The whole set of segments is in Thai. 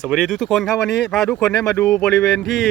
สวัสดีทุกทุกๆคนครับวันนี้พาทุกคนได้มาดูบริเวณที่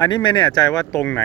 อันนี้ไม่แน่ใจว่าตรงไหน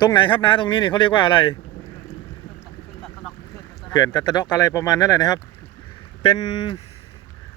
ตรงไหนครับนะตรงนี้นี่เขาเรียกว่าอะไรเขื่อนตะตะดอกอะไรประมาณนั้นแหละนะครับ เป็น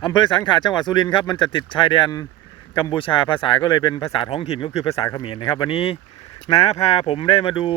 อำเภอสังขาจังหวัดสุรินทร์ครับมันจะติดชายแดนกัมพูชาภาษาก็เลยเป็นภาษาท้องถิ่นก็คือภาษาเขมรนะครับ วันนี้น้าพาผมได้มาดู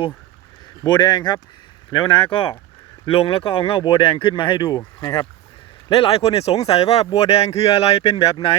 บัวแดงครับ แล้วน้าก็ลงแล้วก็เอาเง่าบัวแดงขึ้นมาให้ดูนะครับ หลายๆคนเนี่ยสงสัยว่าบัวแดงคืออะไรเป็นแบบไหน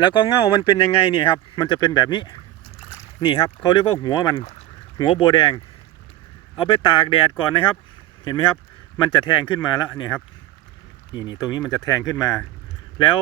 แล้วก็เง่ามันเป็นยังไงเนี่ยครับ มันจะเป็นแบบนี้ นี่ครับเขาเรียกว่าหัวมันหัวบัวแดง เอาไปตากแดดก่อนนะครับ เห็นไหมครับ มันจะแทงขึ้นมาแล้วเนี่ยครับนี่นี่ตรงนี้มันจะแทงขึ้นมา แล้ว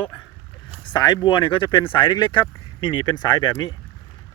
สายบัวเนี่ยก็จะเป็นสายเล็ก ๆ ครับ นี่นี่เป็นสายแบบนี้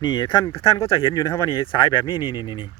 นี่ท่านท่านก็จะเห็นอยู่นะครับว่านี่สายแบบนี้นี่นี่นี่นี่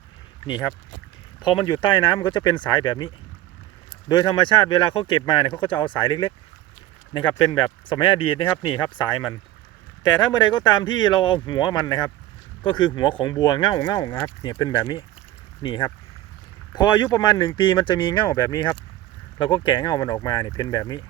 นี่ครับ พอมันอยู่ใต้น้ำมันก็จะเป็นสายแบบนี้ โดยธรรมชาติเวลาเขาเก็บมาเนี่ยเขาก็จะเอาสายเล็กๆนะครับเป็นแบบสมัยอดีตนะครับนี่ครับสายมัน แต่ถ้าเมื่อใดก็ตามที่เราเอาหัวมันนะครับ ก็คือหัวของบัวเง่าเง่านะครับเนี่ยเป็นแบบนี้นี่ครับ พออายุประมาณหนึ่งปีมันจะมีเง่าแบบนี้ครับ เราก็แกะเง่ามันออกมาเนี่ยเป็นแบบนี้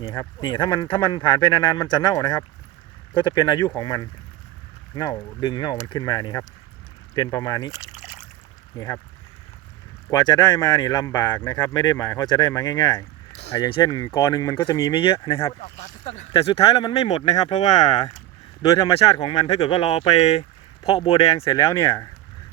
นี่ครับนี่ถ้ามันถ้ามันผ่านไปนานๆมันจะเน่านะครับ ก็จะเป็นอายุของมันเง่าดึงเง่ามันขึ้นมานี่ครับ เป็นประมาณนี้นี่ครับ กว่าจะได้มานี่ลำบากนะครับไม่ได้หมายเขาจะได้มาง่ายๆอ่าอย่างเช่นกอหนึ่งมันก็จะมีไม่เยอะนะครับ แต่สุดท้ายแล้วมันไม่หมดนะครับ เพราะว่าโดยธรรมชาติของมันถ้าเกิดว่าเราเอาไปเพาะบัวแดงเสร็จแล้วเนี่ย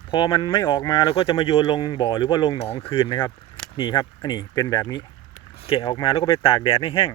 พอมันไม่ออกมาเราก็จะมาโยนลงบ่อหรือว่าลงหนองคืนนะครับ นี่ครับอันนี้เป็นแบบนี้แกะออกมาแล้วก็ไปตากแดดให้แห้ง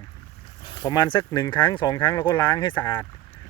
ประมาณสักหนึ่งครั้งสองครั้งแล้วก็ล้างให้สะอาด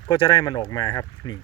ก็จะได้มันออกมาครับนี่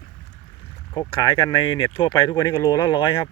เขาขายกันในเน็ตทั่วไปทุกวันนี้ก็โลละร้อยครับ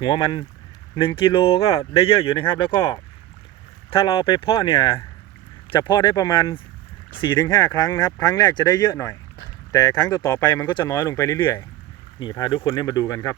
หัวมัน หนึ่งกิโลก็ได้เยอะอยู่นะครับ แล้วก็ถ้าเราเอาไปเพาะเนี่ยจะเพาะได้ประมาณ 4-5 ครั้งนะครับ ครั้งแรกจะได้เยอะหน่อย แต่ครั้งต่อๆไปมันก็จะน้อยลงไปเรื่อยๆ นี่พาทุกคนได้มาดูกันครับ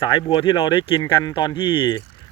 สายบัวที่เราได้กินกันตอนที่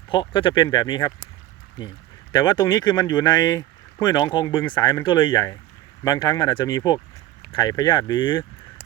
เพาะก็จะเป็นแบบนี้ครับนี่แต่ว่าตรงนี้คือมันอยู่ในห้วยหนองคลองบึงสายมันก็เลยใหญ่ บางครั้งมันอาจจะมีพวกไข่พยาธิหรือ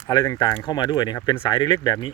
อะไรต่างๆ เข้ามาด้วยนะครับเป็นสายเล็กๆแบบนี้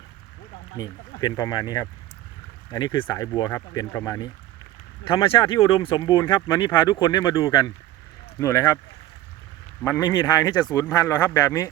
นี่เป็นประมาณนี้ครับ อันนี้คือสายบัวครับเป็นประมาณนี้ ธรรมชาติที่อุดมสมบูรณ์ครับวันนี้พาทุกคนได้มาดูกันนู่นเลยครับ มันไม่มีทางที่จะสูญพันธุ์หรอกครับแบบนี้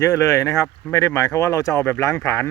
เยอะเลยนะครับ ไม่ได้หมายความว่าเราจะเอาแบบล้างผลาญ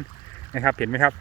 นะครับ เห็นไหมครับ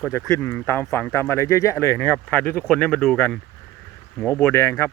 ก็จะขึ้นตามฝั่งตามอะไรเยอะแยะเลยนะครับ พาทุกคนได้มาดูกัน หัวบัวแดงครับ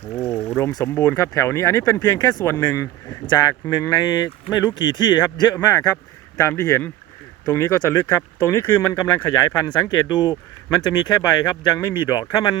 โอ้อุดมสมบูรณ์ครับแถวนี้ อันนี้เป็นเพียงแค่ส่วนหนึ่งจากหนึ่งในไม่รู้กี่ที่ครับ เยอะมากครับ ตามที่เห็น ตรงนี้ก็จะลึกครับ ตรงนี้คือมันกำลังขยายพันธุ์สังเกตดูมันจะมีแค่ใบครับ ยังไม่มีดอก ถ้ามัน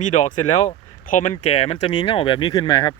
มีดอกเสร็จแล้ว พอมันแก่มันจะมีเง่าแบบนี้ขึ้นมาครับ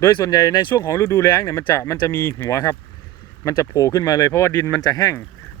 โดยส่วนใหญ่ในช่วงของฤดูแล้งเนี่ยมันจะมันจะมีหัวครับ มันจะโผล่ขึ้นมาเลยเพราะว่าดินมันจะแห้ง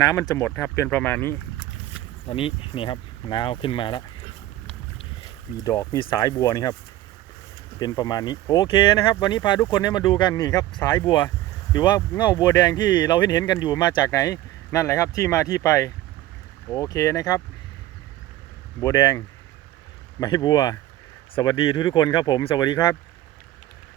น้ำมันจะหมดครับเป็นประมาณนี้ ตอนนี้นี่ครับน้ำขึ้นมาแล้วมีดอกมีสายบัวนี่ครับ เป็นประมาณนี้โอเคนะครับ วันนี้พาทุกคนได้มาดูกันนี่ครับ สายบัว หรือว่าเง่าบัวแดงที่เราเห็นเห็นกันอยู่มาจากไหน นั่นแหละครับที่มาที่ไป โอเคนะครับ บัวแดงไม้บัว สวัสดีทุกทุกคนครับผม สวัสดีครับ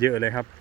เยอะเลยครับ